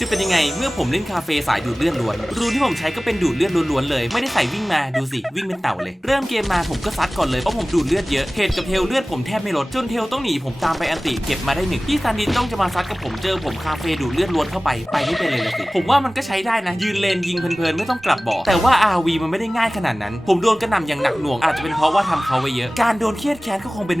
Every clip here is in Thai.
จะเป็นยังไงเมื่อผมเล่นคาเฟ่สายดูดเลือดล้วน รูนที่ผมใช้ก็เป็นดูดเลือดล้วนๆเลย ไม่ได้ใส่วิ่งมาดูสิ วิ่งเป็นเต่าเลย เริ่มเกมมาผมก็ซัดก่อนเลย เพราะผมดูดเลือดเยอะเทดกับเทลเลือดผมแทบไม่ลด จนเทลต้องหนีผมตามไปอันติเก็บมาได้หนึ่งพี่ซันดินต้องจะมาซัดกับผมเจอผมคาเฟ่ดูดเลือดล้วนเข้าไปไปไม่เป็นเลยละสิผมว่ามันก็ใช้ได้นะ ยืนเลนยิงเพลินๆไม่ต้องกลับบ่อแต่ว่า RV มันไม่ได้ง่ายขนาดนั้น ผมโดนกระหน่ำอย่างหนักหน่วงอาจจะเป็นเพราะว่าทำเขาไว้เยอะการโดนเครียดแค้นก็คงเป็น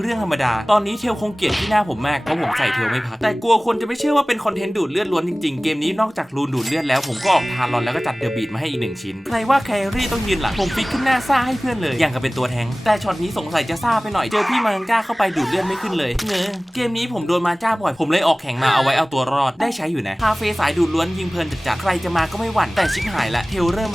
เรื่องธรรมดา ตอนนี้เทลคงเกลียดที่หน้าผมมากเพราะผมใส่เทลไม่พักแต่กลัวคนจะไม่เชื่อว่าเป็นคอนเทนต์ดูดเลือดล้วนจริงๆเกมนี้นอกจากรูนดูดเลือดแล้วผมก็ออกทารอนแล้วก็จัดเดอะบีทมาให้อีกหนึ่งชิ้น ใครว่าแครี่ต้องยืนหลัง ผมฟิกขึ้นหน้าซ่าให้เพื่อนเลย อย่างกับเป็นตัวแทง แต่ช็อตนี้สงสัยจะซ่าไปหน่อย เจอพี่มังก้าเข้าไปดูดเลือดไม่ขึ้นเลยเงอเกมนี้ผมโดนมาจ้าบ่อย ผมเลยออกแข่งมาเอาไว้เอาตัวรอด ได้ใช้อยู่นะคาเฟสายดูดล้วนยิงเพลินจัดๆ ใครจะมาก็ไม่หวั่น แต่ชิบหายละเทลเริ่ม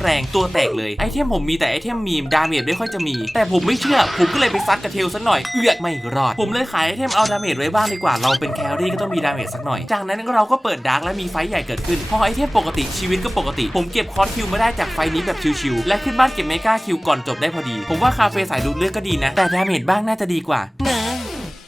แรง ตัวแตกเลย ไอเทมผมมีแต่ไอเทมมีม ดาเมจไม่ค่อยจะมี แต่ผมไม่เชื่อ ผมก็เลยไปซัดกับเทลสักหน่อย เอือกไม่รอด ผมเลยขายไอเทมเอาดาเมจไว้บ้างดีกว่า เราเป็นแครี่ก็ต้องมีดาเมจสักหน่อย จากนั้นเราก็เปิดดาร์กและมีไฟใหญ่เกิดขึ้น พอไอเทมปกติชีวิตก็ปกติ ผมเก็บคอร์สคิวมาได้จากไฟนี้แบบชิวๆและขึ้นบ้านเก็บเมกาคิวก่อนจบได้พอดี ผมว่าคาเฟ่สายดูดเลือดก็ดีนะ แต่ดาเมจบ้างน่าจะดีกว่า